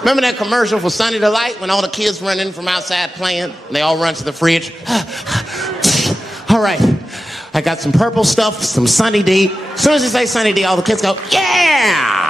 Remember that commercial for Sunny Delight when all the kids run in from outside playing? And they all run to the fridge. all right, I got some purple stuff, some Sunny D. As soon as you say Sunny D, all the kids go, yeah!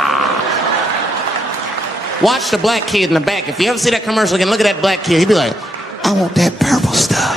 Watch the black kid in the back. If you ever see that commercial again, look at that black kid. He'd be like, I want that purple stuff.